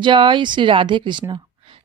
জয় শ্রী রাধে কৃষ্ণ।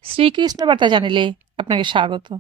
শ্রীকৃষ্ণ বার্তা জানিলে আপনাকে স্বাগত।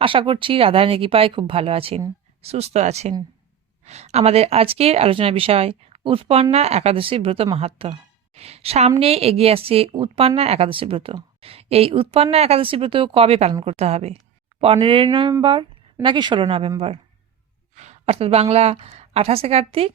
আশা করছি রাধারানী কৃপায় খুব ভালো আছেন, সুস্থ আছেন। আমাদের আজকের আলোচনা বিষয়, উৎপন্না একাদশী ব্রত মাহাত্ম। সামনে এগিয়ে আসছে উৎপন্না একাদশী ব্রত। এই উৎপন্না একাদশী ব্রত কবে পালন করতে হবে? পনেরোই নভেম্বর নাকি ষোলো নভেম্বর? অর্থাৎ বাংলা আঠাশে কার্তিক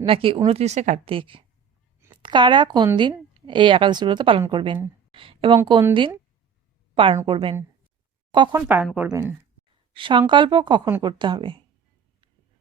নাকি উনত্রিশে কার্তিক? কারা কোন দিন এই একাদশী ব্রত পালন করবেন এবং কোন দিন পালন করবেন? কখন পালন করবেন? সংকল্প কখন করতে হবে?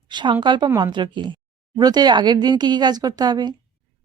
সংকল্প মন্ত্র কি? ব্রতের আগের দিন কী কী কাজ করতে হবে?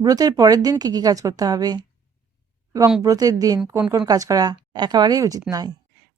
ব্রতের পরের দিন কী কী কাজ করতে হবে? এবং ব্রতের দিন কোন কোন কাজ করা একেবারেই উচিত নয়।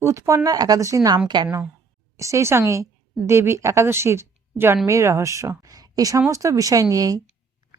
উৎপন্ন একাদশীর নাম কেন? সেই সঙ্গে দেবী একাদশীর জন্মের রহস্য। এই সমস্ত বিষয় নিয়েই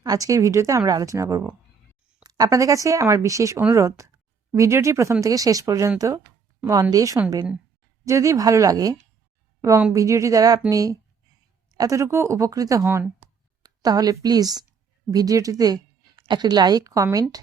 আজকের ভিডিওতে আমরা আলোচনা করব। আপনাদের কাছে আমার বিশেষ অনুরোধ। ভিডিওটি প্রথম থেকে শেষ পর্যন্ত মন দিয়ে শুনবেন। যদি ভালো লাগে এবং ভিডিওটি দ্বারা আপনি এতটুকু উপকৃত হন, তাহলে প্লিজ ভিডিওটিতে একটি লাইক, কমেন্ট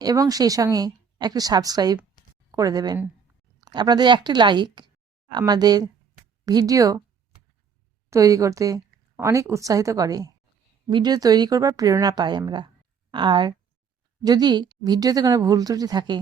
এবং সেই সঙ্গে একটি সাবস্ক্রাইব করে দেবেন। আপনাদের একটি লাইক আমাদের ভিডিও তৈরি করতে অনেক উৎসাহিত করে। ভিডিও তৈরি করবার প্রেরণা পাই আমরা। আর যদি ভিডিওতে কোনো ভুল ত্রুটি থাকে,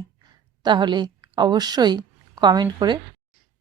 তাহলে অবশ্যই কমেন্ট করে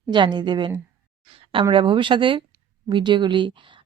জানিয়ে দেবেন। আমরা ভবিষ্যতের ভিডিওগুলি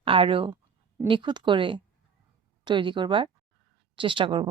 আরও নিখুঁত করে তৈরি করবার চেষ্টা করব।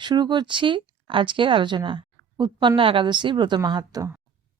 শুরু করছি আজকের আলোচনা। উৎপন্ন একাদশী ব্রত মাহাত্ম।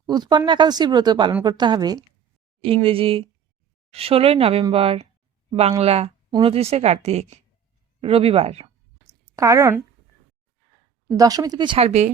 উৎপন্ন একাদশী ব্রত পালন করতে হবে ইংরেজি ষোলোই নভেম্বর, বাংলা উনত্রিশে কার্তিক, রবিবার। কারণ দশমী তিথি ছাড়বে?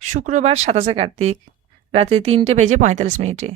শুক্রবার সাতাশে কার্তিক, রাত্রি তিনটে বেজে পঁয়তাল্লিশ মিনিটে।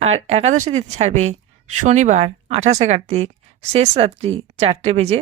আর একাদশী তিথি ছাড়বে শনিবার আঠাশে কার্তিক, শেষ রাত্রি চারটে বেজে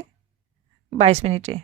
বাইশ মিনিটে।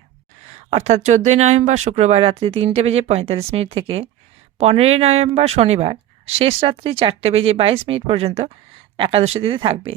অর্থাৎ চোদ্দোই নভেম্বর শুক্রবার রাত্রি তিনটে বেজে পঁয়তাল্লিশ মিনিট থেকে পনেরোই নভেম্বর শনিবার শেষ রাত্রি চারটে বেজে বাইশ মিনিট পর্যন্ত একাদশী তিথি থাকবে।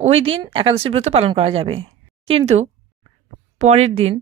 ওই দিন একাদশী ব্রত পালন করা যাবে। কিন্তু পরের দিন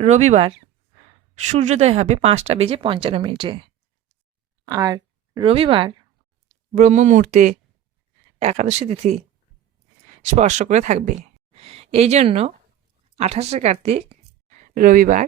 রবিবার সূর্যোদয় হবে পাঁচটা বেজে পঞ্চান্ন মিনিটে। আর রবিবার ব্রহ্ম মুহূর্তে একাদশী তিথি স্পর্শ করে থাকবে। এই জন্য আঠাশে কার্তিক রবিবার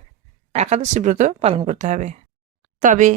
একাদশী ব্রত পালন করতে হবে। তবে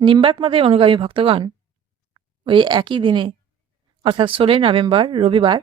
নিম্বাক মতে অনুগামী ভক্তগণ ওই একই দিনে, অর্থাৎ ষোলোই নভেম্বর রবিবার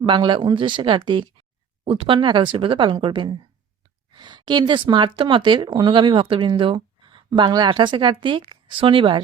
বাংলা উনত্রিশে কার্তিক উৎপন্ন একাদশী ব্রত পালন করবেন। কিন্তু স্মার্ত মতের অনুগামী ভক্তবৃন্দ। বাংলা আঠাশে কার্তিক, শনিবার।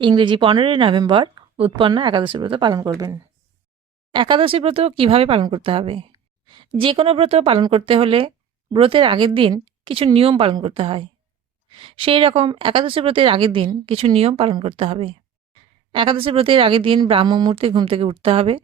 ইংরেজি পনেরোই নভেম্বর, উৎপন্ন একাদশী ব্রত পালন করবেন। একাদশী ব্রত কীভাবে পালন করতে হবে? যে কোনো ব্রত পালন করতে হলে ব্রতের আগের দিন কিছু নিয়ম পালন করতে হয়। সেই রকম একাদশী ব্রতের আগের দিন কিছু নিয়ম পালন করতে হবে। একাদশী ব্রতের আগের দিন ব্রাহ্ম মুহূর্তে ঘুম থেকে উঠতে হবে।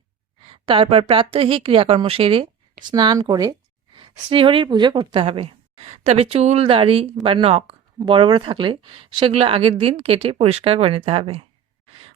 তারপর প্রাত্যহিক ক্রিয়াকর্ম সেরে স্নান করে শ্রীহরির পুজো করতে হবে। তবে চুল, দাড়ি বা নখ বড় বড় থাকলে সেগুলো আগের দিন কেটে পরিষ্কার করে নিতে হবে।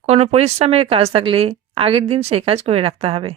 কোনো পরিশ্রমের কাজ থাকলে আগের দিন সেই কাজ করে রাখতে হবে।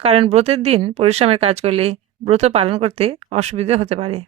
কারণ ব্রতের দিন পরিশ্রমের কাজ করলে ব্রত পালন করতে অসুবিধা হতে পারে।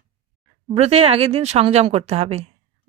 ব্রতের আগের দিন সংযম করতে হবে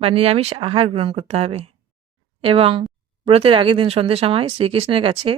বা নিরামিষ আহার গ্রহণ করতে হবে এবং ব্রতের আগের দিন সন্ধ্যের সময় শ্রীকৃষ্ণের কাছে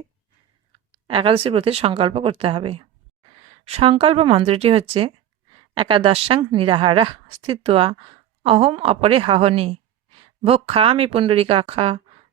একাদশী ব্রতের সংকল্প করতে হবে। সংকল্প মন্ত্রটি হচ্ছে একাদশাং নিরাহারা স্থিত্বা অহম অপরে হাহনি। ভক্ষামি পুণ্ডরিকাক্ষা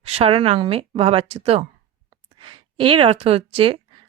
শরণাংমে ভাবাচ্যুত। এর অর্থ হচ্ছে,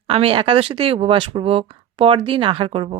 আমি একাদশীতে উপবাসপূর্বক পরদিন আহার করব।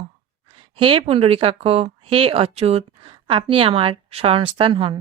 হে পুণ্ডরিকাক্ষ, হে অচ্যুত, আপনি আমার স্মরণস্থান হন।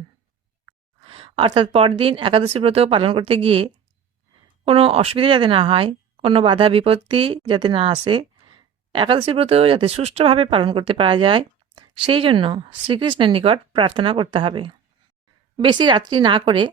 অর্থাৎ পরদিন একাদশী ব্রত পালন করতে গিয়ে কোনো অসুবিধা যাতে না হয়, কোনো বাধা বিপত্তি যাতে না আসে একাদশী ব্রত যাতে সুষ্ঠুভাবে পালন করতে পারা যায়, সেই জন্য শ্রীকৃষ্ণের নিকট প্রার্থনা করতে হবে। বেশি রাত্রি না করে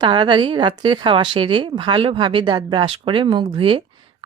তাড়াতাড়ি রাত্রের খাওয়া সেরে ভালোভাবে দাঁত ব্রাশ করে মুখ ধুয়ে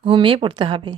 ঘুমিয়ে পড়তে হবে।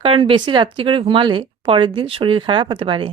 কারণ বেশি রাত্রি করে ঘুমালে পরের দিন শরীর খারাপ হতে পারে।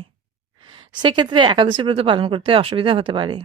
সেক্ষেত্রে একাদশী ব্রত পালন করতে অসুবিধা হতে পারে।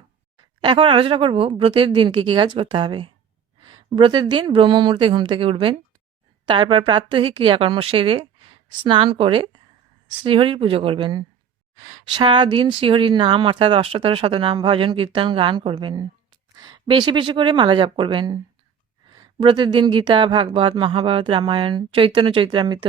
এখন আলোচনা করব ব্রতের দিন কী কী কাজ করতে হবে। ব্রতের দিন ব্রহ্ম মুহূর্তে ঘুম থেকে উঠবেন, তারপর প্রাত্যহিক ক্রিয়াকর্ম সেরে স্নান করে শ্রীহরির পুজো করবেন। সারাদিন শ্রীহরির নাম অর্থাৎ অষ্টতর শতনাম, ভজন, কীর্তন, গান করবেন। বেশি বেশি করে মালা জপ করবেন। ব্রতের দিন গীতা, ভাগবত, মহাভারত, রামায়ণ, চৈতন্য চৈত্রামৃত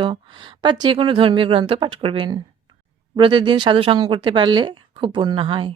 বা যে কোনো ধর্মীয় গ্রন্থ পাঠ করবেন। ব্রতের দিন সাধু সঙ্গ করতে পারলে খুব পুণ্য হয়।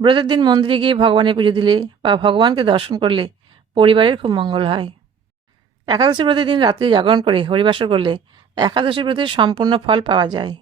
ব্রতের দিন মন্দিরে গিয়ে ভগবানের পুজো দিলে বা ভগবানকে দর্শন করলে পরিবারের খুব মঙ্গল হয়। একাদশী ব্রতের দিন রাত্রি জাগরণ করে হরিবাসর করলে একাদশী ব্রতের সম্পূর্ণ ফল পাওয়া যায়।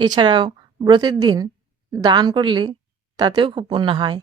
এছাড়াও ব্রতের দিন দান করলে তাতেও খুব পুণ্য হয়।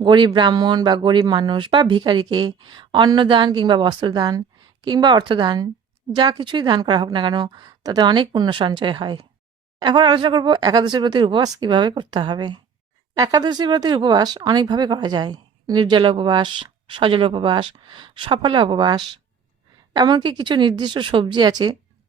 গরিব ব্রাহ্মণ বা গরিব মানুষ বা ভিখারিকে অন্নদান কিংবা বস্ত্রদান কিংবা অর্থদান যা কিছুই দান করা হোক না কেন, তাতে অনেক পুণ্য সঞ্চয় হয়। এখন আলোচনা করব একাদশী ব্রতের উপবাস কীভাবে করতে হবে। একাদশী ব্রতের উপবাস অনেকভাবে করা যায়। নির্জলা উপবাস, সজল উপবাস, সফলা উপবাস, এমনকি কিছু নির্দিষ্ট সবজি আছে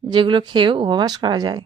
যেগুলো খেয়েও উপবাস করা যায়।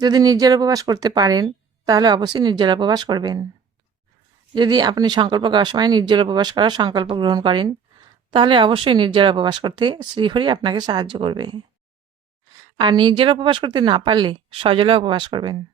যদি নির্জলা উপবাস করতে পারেন, তাহলে অবশ্যই নির্জলা উপবাস করবেন। যদি আপনি সংকল্প করার সময় নির্জলা উপবাস করার সংকল্প গ্রহণ করেন, তাহলে অবশ্যই নির্জলা উপবাস করতে শ্রীহরি আপনাকে সাহায্য করবে। আর নির্জলা উপবাস করতে না পারলে সজলা উপবাস করবেন।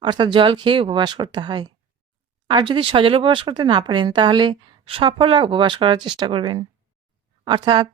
অর্থাৎ জল খেয়ে উপবাস করতে হয়। আর যদি সজল উপবাস করতে না পারেন, তাহলে সফলা উপবাস করার চেষ্টা করবেন। অর্থাৎ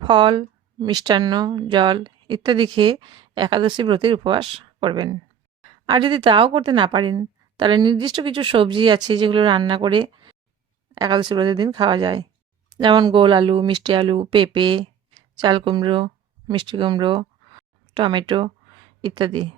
ফল, মিষ্টান্ন, জল ইত্যাদি খেয়ে একাদশী ব্রতের উপবাস করবেন। আর যদি তাও করতে না পারেন, তাহলে নির্দিষ্ট কিছু সবজি আছে যেগুলো রান্না করে একাদশী ব্রতের দিন খাওয়া যায়। যেমন গোল আলু, মিষ্টি আলু, পেঁপে, চাল কুমড়ো, মিষ্টি কুমড়ো, টমেটো ইত্যাদি।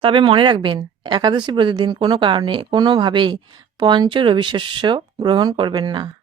তবে মনে রাখবেন, একাদশী ব্রতের দিন কোনো কারণে, কোনোভাবেই পঞ্চ রবিশস্য গ্রহণ করবেন না।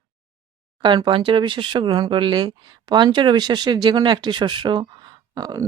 কারণ পঞ্চ রবিশস্য গ্রহণ করলে পঞ্চ রবিশস্যের যে কোনো একটি শস্য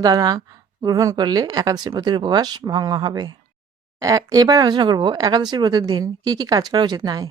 দানা গ্রহণ করলে একাদশী ব্রতের উপবাস ভঙ্গ হবে। এবার আলোচনা করব একাদশী ব্রতের দিন কি কি কাজ করা উচিত নয়।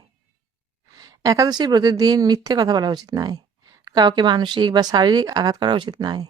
একাদশী ব্রতের দিন মিথ্যে কথা বলা উচিত নয়। কাউকে মানসিক বা শারীরিক আঘাত করা উচিত নয়।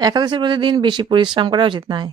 একাদশী ব্রতের দিন বেশি পরিশ্রম করা উচিত নয়।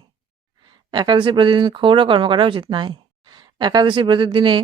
একাদশী প্রতিদিন ক্ষৌর কর্ম করা উচিত নয়। একাদশী ব্রতের দিনে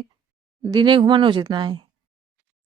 দিনে ঘুমানো উচিত নয়।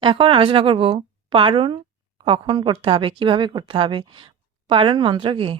এখন আলোচনা করব পারণ কখন করতে হবে, কীভাবে করতে হবে পারণ মন্ত্র কি?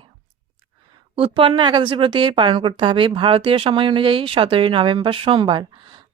উৎপন্ন একাদশী ব্রতের পালন করতে হবে। ভারতীয় সময় অনুযায়ী সতেরোই নভেম্বর সোমবার,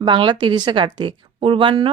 বাংলা তিরিশে কার্তিক, পূর্বাহ্ন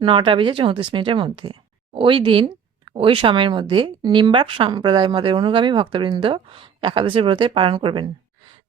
নটা বেজে চৌত্রিশ মিনিটের মধ্যে। ওই দিন, ওই সময়ের মধ্যে নিম্বার্ক সম্প্রদায় মতের অনুগামী ভক্তবৃন্দ একাদশী ব্রতের পালন করবেন।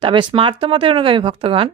তবে স্মার্ত মতের অনুগামী ভক্তগণ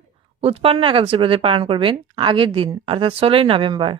উৎপন্ন একাদশী ব্রতের পালন করবেন আগের দিন, অর্থাৎ ষোলোই নভেম্বর,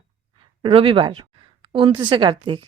রবিবার, উনত্রিশে কার্তিক,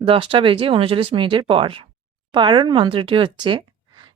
দশটা বেজে উনচল্লিশ মিনিটের পর। পারণ মন্ত্রটি হচ্ছে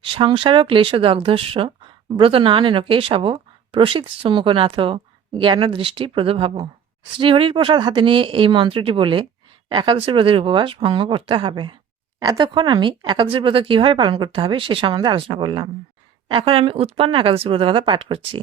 সংসার ক্লেশ দগ্ধস্য, ব্রত না নেন কেশব প্রসিদ্ধ সুমুখনাথ জ্ঞান দৃষ্টি প্রদভাব শ্রীহরির প্রসাদ হাতে নিয়ে এই মন্ত্রটি বলে একাদশী ব্রতের উপবাস ভঙ্গ করতে হবে। এতক্ষণ আমি একাদশী ব্রত কীভাবে পালন করতে হবে সে সম্বন্ধে আলোচনা করলাম। এখন আমি উৎপন্ন একাদশী ব্রত কথা পাঠ করছি।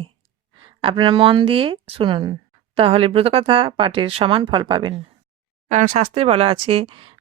আপনারা মন দিয়ে শুনুন, তাহলে ব্রতকথা পাঠের সমান ফল পাবেন। কারণ শাস্ত্রে বলা আছে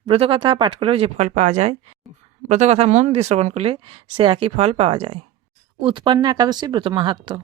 ব্রতকথা পাঠ করলেও যে ফল পাওয়া যায় ব্রতকথা মন দিয়ে শ্রবণ করলে সে একই ফল পাওয়া যায়। উৎপন্ন একাদশী ব্রত মাহাত্ম।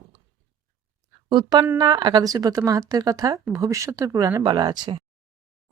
উৎপন্না একাদশী ব্রত মাহাত্মের কথা ভবিষ্যতের পুরাণে বলা আছে।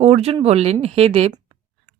অর্জুন বললেন, হে দেব,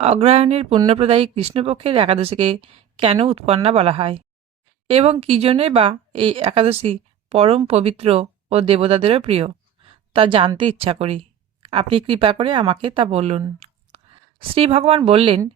অগ্রহায়ণের পুণ্যপ্রদায়ী কৃষ্ণপক্ষের একাদশীকে কেন উৎপন্না বলা হয়? এবং কী জন্যে বা এই একাদশী পরম পবিত্র ও দেবতাদেরও প্রিয়? তা জানতে ইচ্ছা করি। আপনি কৃপা করে আমাকে তা বলুন। শ্রী ভগবান বললেন,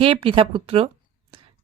হে পৃথাপুত্র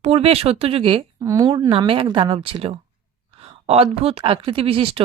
পূর্বে সত্যযুগে মূর নামে এক দানব ছিল। অদ্ভুত আকৃতি বিশিষ্ট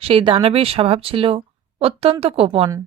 সেই দানবের স্বভাব ছিল অত্যন্ত কোপন।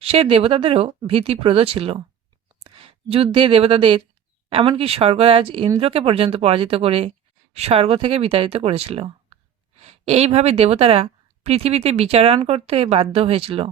সে দেবতাদেরও ভীতিপ্রদ ছিল। যুদ্ধে দেবতাদের, এমনকি স্বর্গরাজ ইন্দ্রকে পর্যন্ত পরাজিত করে স্বর্গ থেকে বিতাড়িত করেছিল। এইভাবে দেবতারা পৃথিবীতে বিচারণ করতে বাধ্য হয়েছিল।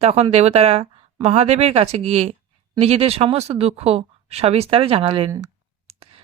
তখন দেবতারা মহাদেবের কাছে গিয়ে নিজেদের সমস্ত দুঃখ সবিস্তারে জানালেন।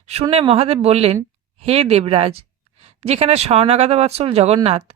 শুনে মহাদেব বললেন, হে দেবরাজ, যেখানে স্বর্ণাগত বৎসল জগন্নাথ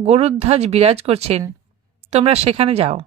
গরুধ্বজ বিরাজ করছেন, তোমরা সেখানে যাও।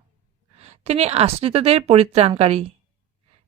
তিনি আশ্রিতদের পরিত্রাণকারী।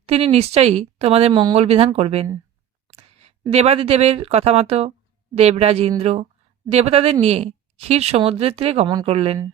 তিনি নিশ্চয়ই তোমাদের মঙ্গল বিধান করবেন। দেবাদিদেবের কথা মতো দেবরাজ ইন্দ্র দেবতাদের নিয়ে ক্ষীর সমুদ্রের তীরে গমন করলেন।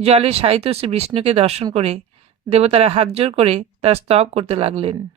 জলে সাহিত্য শ্রী বিষ্ণুকে দর্শন করে দেবতারা হাত জোর করে তার স্তব করতে লাগলেন।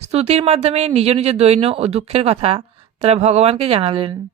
স্তুতির মাধ্যমে নিজ নিজ দৈন্য ও দুঃখের কথা তারা ভগবানকে জানালেন।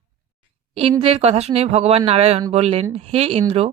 ইন্দ্রের কথা শুনে ভগবান নারায়ণ বললেন, হে ইন্দ্র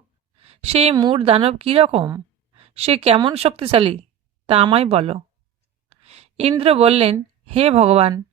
সেই মূর দানব কী রকম? সে কেমন শক্তিশালী? তা আমায় বলো। ইন্দ্র বললেন, হে ভগবান,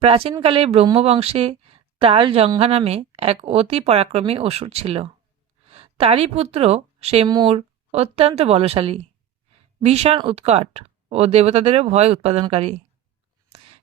প্রাচীনকালে ব্রহ্মবংশে তাল জঙ্ঘা নামে এক অতি পরাক্রমী অসুর ছিল। তারই পুত্র সে মূর অত্যন্ত বলশালী, ভীষণ উৎকট ও দেবতাদেরও ভয় উৎপাদনকারী।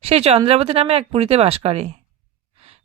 সে চন্দ্রাবতী নামে এক পুরীতে বাস করে।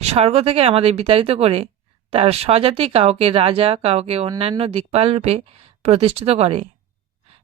স্বর্গ থেকে আমাদের বিতাড়িত করে তার স্বজাতি কাউকে রাজা, কাউকে অন্যান্য দিকপাল রূপে প্রতিষ্ঠিত করে।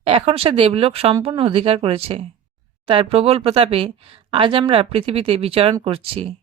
এখন সে দেবলোক সম্পূর্ণ অধিকার করেছে। তার প্রবল প্রতাপে আজ আমরা পৃথিবীতে বিচরণ করছি।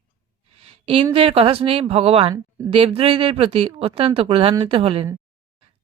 ইন্দ্রের কথা শুনে ভগবান দেবদ্রোহীদের প্রতি অত্যন্ত প্রধান্বিত হলেন।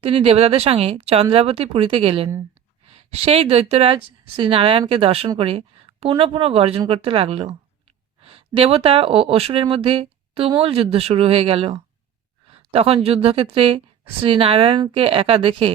তিনি দেবতাদের সঙ্গে চন্দ্রাবতী পুরীতে গেলেন। সেই দৈত্যরাজ শ্রীনারায়ণকে দর্শন করে পুনঃ পুনঃ গর্জন করতে লাগল। দেবতা ও অসুরের মধ্যে তুমুল যুদ্ধ শুরু হয়ে গেল। তখন যুদ্ধক্ষেত্রে শ্রীনারায়ণকে একা দেখে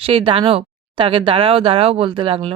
সেই দানব তাকে দাঁড়াও দাঁড়াও বলতে লাগল।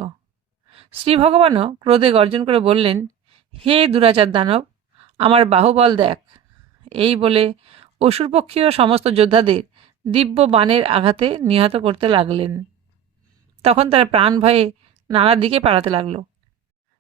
শ্রী ভগবানও ক্রোধে গর্জন করে বললেন, হে দুরাচার দানব, আমার বাহুবল দেখ। এই বলে অসুরপক্ষীয় সমস্ত যোদ্ধাদের দিব্য বাণের আঘাতে নিহত করতে লাগলেন। তখন তারা প্রাণ ভয়ে নানা দিকে পালাতে লাগল।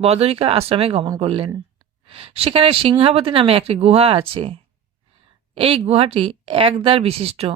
বদরিকা আশ্রমে গমন করলেন। সেখানে সিংহাবতী নামে একটি গুহা আছে। এই গুহাটি একদার বিশিষ্ট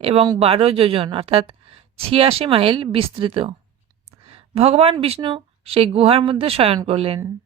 এবং বারো যোজন, অর্থাৎ ছিয়াশি মাইল বিস্তৃত। ভগবান বিষ্ণু সেই গুহার মধ্যে শয়ন করলেন।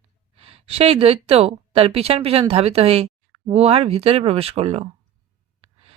সেই দৈত্য তার পিছন পিছন ধাবিত হয়ে গুহার ভিতরে প্রবেশ করল।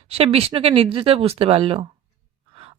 সে বিষ্ণুকে নিদ্রিত বুঝতে পারল।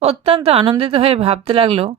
অত্যন্ত আনন্দিত হয়ে ভাবতে লাগল,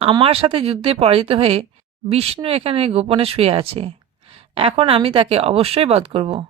আমার সাথে যুদ্ধে পরাজিত হয়ে বিষ্ণু এখানে গোপনে শুয়ে আছে। এখন আমি তাকে অবশ্যই বধ করব।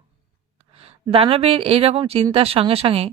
দানবের এই রকম চিন্তার সঙ্গে সঙ্গে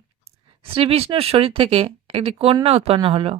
শ্রীবিষ্ণুর শরীর থেকে একটি কন্যা উৎপন্ন হলো।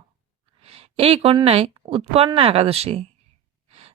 এই কন্যায় উৎপন্না একাদশী।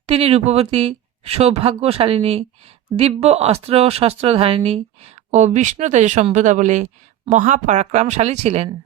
তিনি রূপবতী, সৌভাগ্যশালিনী, দিব্য অস্ত্র শস্ত্রধারিণী ও বিষ্ণু তেজ তেজসম্ভূতা বলে মহাপরাক্রমশালী ছিলেন।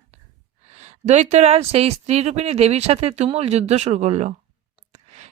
দৈত্যরাজ সেই স্ত্রীরূপিণী দেবীর সাথে তুমুল যুদ্ধ শুরু করল।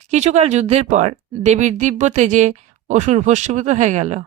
কিছুকাল যুদ্ধের পর দেবীর দিব্য তেজে অসুর ভস্মীভূত হয়ে গেল।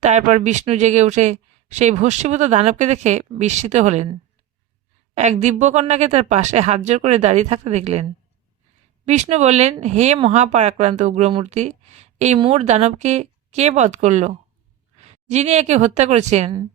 তারপর বিষ্ণু জেগে উঠে সেই ভস্মীভূত দানবকে দেখে বিস্মিত হলেন। এক দিব্যকন্যাকে তার পাশে হাত জোর করে দাঁড়িয়ে থাকতে দেখলেন। বিষ্ণু বললেন, হে মহাপরাক্রান্ত উগ্রমূর্তি, এই মূর দানবকে কে বধ করল? যিনি একে হত্যা করেছেন,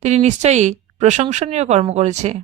তিনি নিশ্চয়ই প্রশংসনীয় কর্ম করেছে।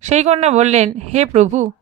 সেই কন্যা বললেন, হে প্রভু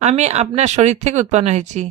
আমি আপনার শরীর থেকে উৎপন্ন হয়েছি।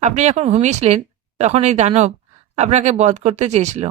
আপনি যখন ঘুমিয়েছিলেন, তখন এই দানব আপনাকে বধ করতে চেয়েছিল।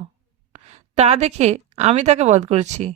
তা দেখে আমি তাকে বধ করেছি।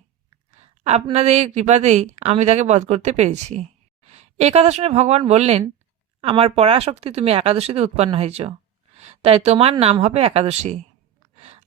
আপনাদের কৃপাতেই আমি তাকে বধ করতে পেরেছি। এ কথা শুনে ভগবান বললেন, আমার পরাশক্তি তুমি একাদশীতে উৎপন্ন হয়েছ, তাই তোমার নাম হবে একাদশী।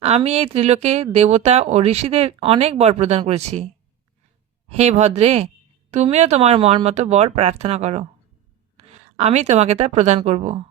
আমি এই ত্রিলোকে দেবতা ও ঋষিদের অনেক বর প্রদান করেছি। হে ভদ্রে, তুমিও তোমার মন মতো বর প্রার্থনা করো। আমি তোমাকে তা প্রদান করব।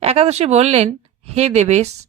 একাদশী বললেন, হে দেবেশ,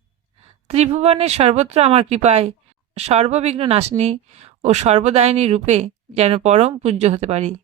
ত্রিভুবনের সর্বত্র আমার কৃপায় সর্ববিঘ্ন নাশিনী ও সর্বদায়িনী রূপে যেন পরম পূজ্য হতে পারি।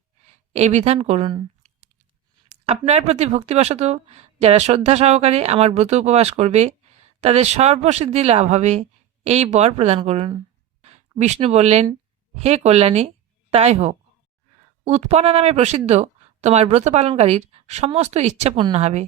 এ বিধান করুন। আপনার প্রতি ভক্তিবশত যারা শ্রদ্ধা সহকারে আমার ব্রত উপবাস করবে, তাদের সর্বসিদ্ধি লাভ হবে, এই বর প্রদান করুন। বিষ্ণু বললেন, হে কল্যাণী, তাই হোক। উৎপন্না নামে প্রসিদ্ধ তোমার ব্রত পালনকারীর সমস্ত ইচ্ছা পূর্ণ হবে।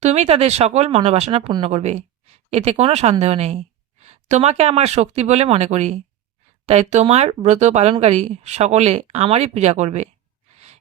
তুমি তাদের সকল মনোবাসনা পূর্ণ করবে। এতে কোনো সন্দেহ নেই। তোমাকে আমার শক্তি বলে মনে করি। তাই তোমার ব্রত পালনকারী সকলে আমারই পূজা করবে।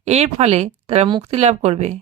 এর ফলে তারা মুক্তি লাভ করবে।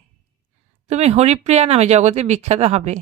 তুমি হরিপ্রিয়া নামে জগতে বিখ্যাত হবে।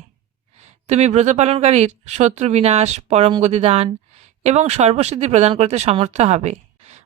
তুমি ব্রত পালনকারীর শত্রু বিনাশ, পরম গতিদান এবং সর্বসিদ্ধি প্রদান করতে সমর্থ হবে।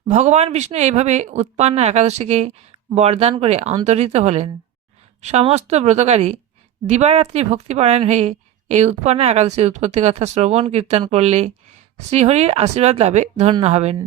ভগবান বিষ্ণু এইভাবে উৎপন্ন একাদশীকে বরদান করে অন্তর্হিত হলেন। সমস্ত ব্রতকারী দিবারাত্রি ভক্তিপরায়ণ হয়ে এই উৎপন্ন একাদশীর উৎপত্তি কথা শ্রবণ কীর্তন করলে শ্রীহরির আশীর্বাদ লাভে ধন্য হবেন।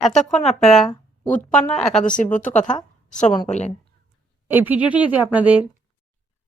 এতক্ষণ আপনারা উৎপন্না একাদশীর ব্রত কথা শ্রবণ করলেন। এই ভিডিওটি যদি আপনাদের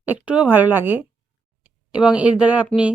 একটুও ভালো লাগে এবং এর দ্বারা আপনি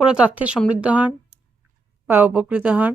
কোনো তথ্যে সমৃদ্ধ হন বা উপকৃত হন,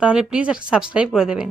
তাহলে প্লিজ একটা সাবস্ক্রাইব করে দেবেন।